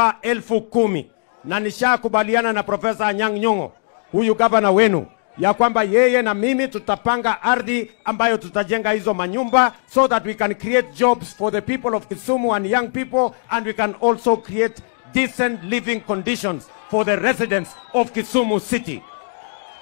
nyumba elfu kumi na nishakubaliana na Profesa Anyang' Nyong'o, huyu gavana wenu, ya kwamba yeye na mimi tutapanga ardhi ambayo tutajenga hizo manyumba so that we can create jobs for the people of Kisumu and young people and we can also create decent living conditions for the residents of Kisumu City.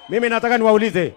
Mimi nataka niwaulize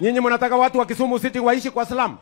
nyinyi, mnataka watu wa Kisumu City waishi kwa slum?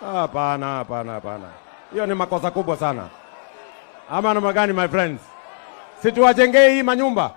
Hapana, hapana, hapana, hiyo ni makosa kubwa sana. Ama namna gani, my friends? Situwajengee hii manyumba,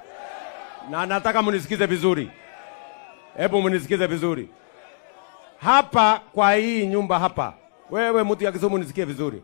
na nataka munisikize vizuri. Hebu munisikize vizuri hapa, kwa hii nyumba hapa. Wewe mtu ya Kisumu nisikie vizuri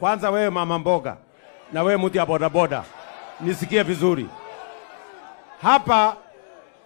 kwanza. Wewe mama mboga na wewe mtu ya bodaboda nisikie vizuri hapa,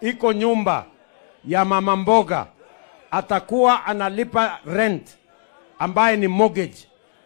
iko nyumba ya mama mboga, atakuwa analipa rent ambaye ni mortgage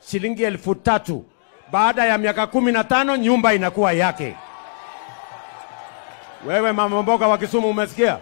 shilingi elfu tatu. Baada ya miaka kumi na tano nyumba inakuwa yake. Wewe mama mboga wa Kisumu umesikia?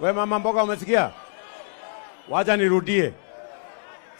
Wewe mama mboga umesikia? Wacha nirudie,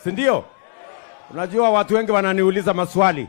si ndio? Unajua watu wengi wananiuliza maswali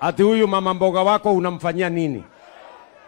ati huyu mama mboga wako unamfanyia nini?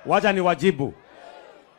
Wacha niwajibu.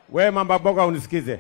Wewe mama mboga unisikize,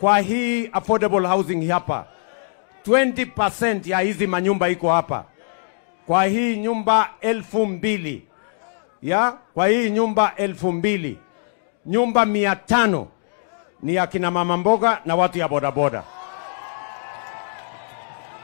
kwa hii affordable housing hapa 20% ya hizi manyumba iko hapa, kwa hii nyumba elfu mbili ya kwa hii nyumba elfu mbili nyumba mia tano ni ya kina mama mboga na watu ya bodaboda.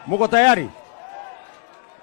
Muko tayari?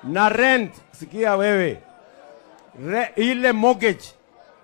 Na rent, sikia wewe, Re, ile mortgage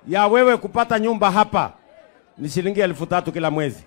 ya wewe kupata nyumba hapa ni shilingi elfu tatu kila mwezi.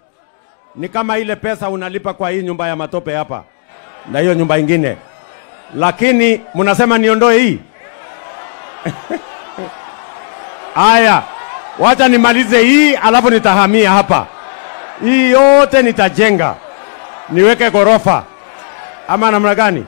Ni kama ile pesa unalipa kwa hii nyumba ya matope hapa na hiyo nyumba ingine, lakini mnasema niondoe hii Aya, wacha nimalize hii alafu nitahamia hapa. Hii yote nitajenga niweke ghorofa, ama namna gani?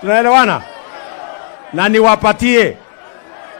Tunaelewana? Na niwapatie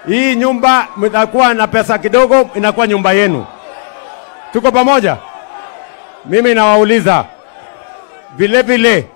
hii nyumba, mtakuwa na pesa kidogo, inakuwa nyumba yenu. Tuko pamoja? Mimi nawauliza vile vile,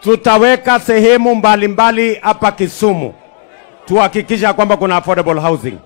tutaweka sehemu mbalimbali hapa Kisumu tuhakikisha kwamba kuna affordable housing.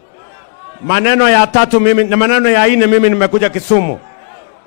Maneno ya tatu mimi, na maneno ya nne mimi nimekuja Kisumu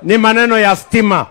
ni maneno ya stima.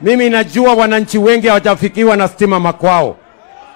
Mimi najua wananchi wengi hawajafikiwa na stima makwao.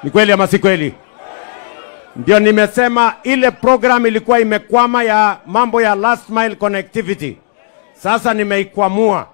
Ni kweli ama si kweli? Ndio nimesema ile program ilikuwa imekwama ya mambo ya last mile connectivity, sasa nimeikwamua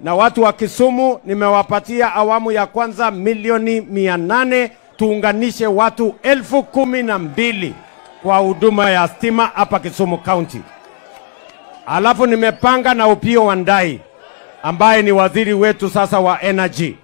na watu wa Kisumu nimewapatia awamu ya kwanza milioni mia nane. Tuunganishe watu elfu kumi na mbili kwa huduma ya stima hapa Kisumu County. Alafu nimepanga na Upio wa Ndai ambaye ni waziri wetu sasa wa energy,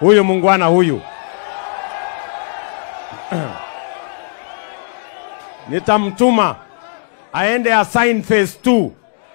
huyu mungwana huyu. Nitamtuma aende assign phase 2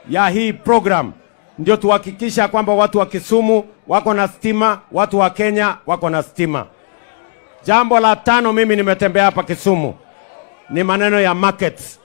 ya hii program, ndio tuhakikisha kwamba watu wa Kisumu wako na stima, watu wa Kenya wako na stima. Jambo la tano, mimi nimetembea hapa Kisumu, ni maneno ya markets.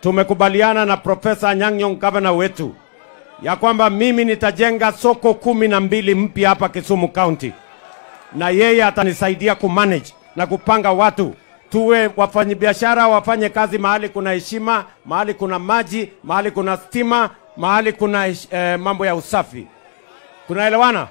Tumekubaliana na Profesa Anyang' Nyong'o, gavana wetu, ya kwamba mimi nitajenga soko kumi na mbili mpya hapa Kisumu County, na yeye atanisaidia kumanage na kupanga watu tuwe wafanyabiashara wafanye kazi mahali kuna heshima, mahali kuna maji, mahali kuna stima, mahali kuna eh, mambo ya usafi. Tunaelewana?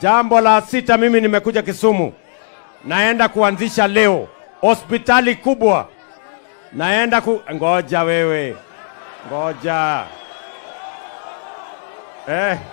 Jambo la sita, mimi nimekuja Kisumu, naenda kuanzisha leo hospitali kubwa, naenda ku... Ngoja wewe, ngoja eh.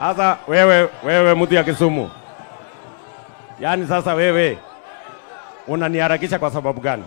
Sasa wewe, wewe mtu ya Kisumu, yaani sasa wewe unaniharakisha kwa sababu gani?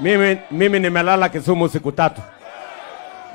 Mimi, mimi nimelala Kisumu siku tatu,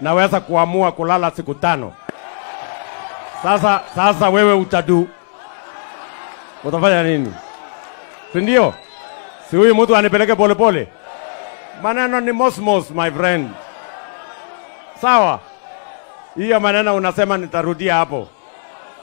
naweza kuamua kulala siku tano. Sasa, sasa wewe utadu utafanya nini? Si ndio? Si huyu mtu anipeleke polepole? Maneno ni mosmos, my friend. Sawa, hiyo maneno unasema nitarudia hapo,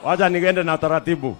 wacha niende na taratibu.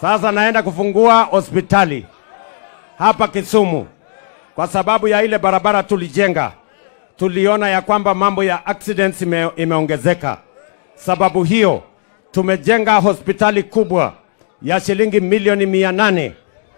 Sasa naenda kufungua hospitali hapa Kisumu kwa sababu ya ile barabara tulijenga, tuliona ya kwamba mambo ya accidents ime, imeongezeka. Sababu hiyo tumejenga hospitali kubwa ya shilingi milioni mia nane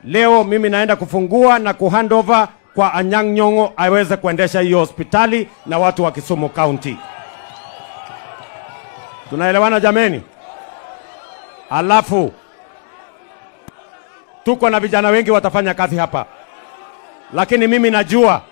Leo mimi naenda kufungua na kuhandova kwa Anyang' Nyong'o aweze kuendesha hiyo hospitali na watu wa Kisumu County. Tunaelewana jameni? Alafu tuko na vijana wengi watafanya kazi hapa, lakini mimi najua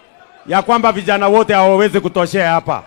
ya kwamba vijana wote hawawezi kutoshea hapa,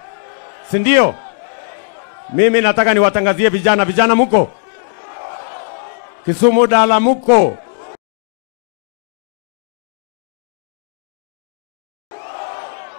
si ndio? Mimi nataka niwatangazie vijana, vijana muko? Kisumu dala muko?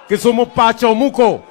Kisumu pacho muko,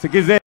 sikizeni,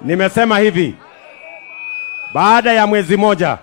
nimesema hivi, baada ya mwezi moja,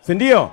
si ndio,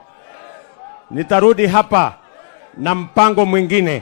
nitarudi hapa na mpango mwingine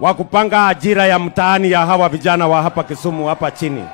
wa kupanga ajira ya mtaani ya hawa vijana wa hapa Kisumu hapa chini,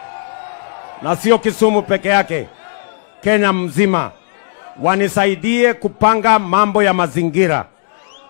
na sio Kisumu peke yake, Kenya mzima. Wanisaidie kupanga mambo ya mazingira,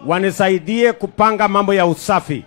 wanisaidie kupanga mambo ya usafi,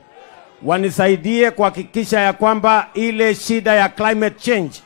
wanisaidie kuhakikisha ya kwamba ile shida ya climate change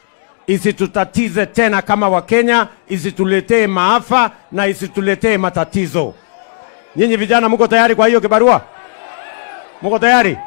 isitutatize tena kama Wakenya, isituletee maafa na isituletee matatizo. Nyinyi vijana mko tayari kwa hiyo kibarua? Mko tayari?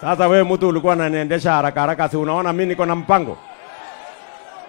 Sasa wewe mtu ulikuwa unaniendesha haraka haraka, si unaona mimi niko na mpango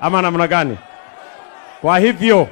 ama namna gani? Kwa hivyo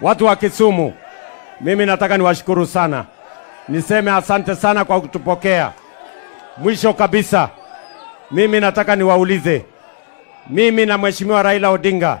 watu wa Kisumu, mimi nataka niwashukuru sana, niseme asante sana kwa kutupokea. Mwisho kabisa, mimi nataka niwaulize, mimi na Mheshimiwa Raila Odinga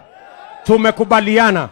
tumekubaliana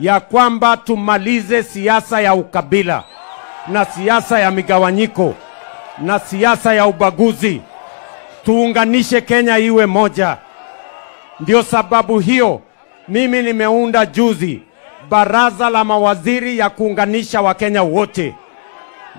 ya kwamba tumalize siasa ya ukabila na siasa ya migawanyiko na siasa ya ubaguzi, tuunganishe Kenya iwe moja. Ndio sababu hiyo mimi nimeunda juzi baraza la mawaziri ya kuunganisha Wakenya wote.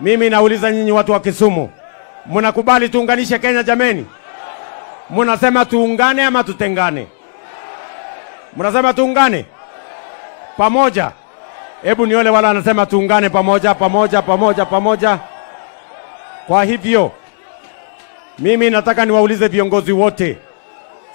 Mimi nauliza nyinyi watu wa Kisumu, mnakubali tuunganishe Kenya jameni? Mnasema tuungane ama tutengane? Mnasema tuungane pamoja? Hebu ni wale wale wanasema tuungane pamoja, pamoja, pamoja, pamoja. Kwa hivyo mimi nataka niwaulize viongozi wote,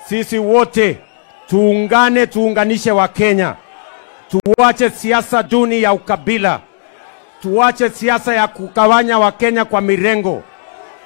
sisi wote tuungane, tuunganishe Wakenya, tuwache siasa duni ya ukabila, tuwache siasa ya kugawanya Wakenya kwa mirengo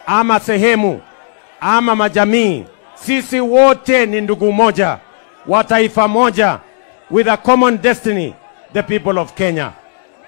ama sehemu ama majamii. Sisi wote ni ndugu moja wa taifa moja, with a common destiny, the people of Kenya.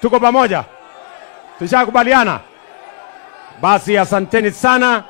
Tuko pamoja, tushakubaliana? Basi asanteni sana.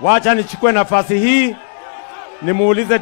Wacha nichukue nafasi hii nimuulize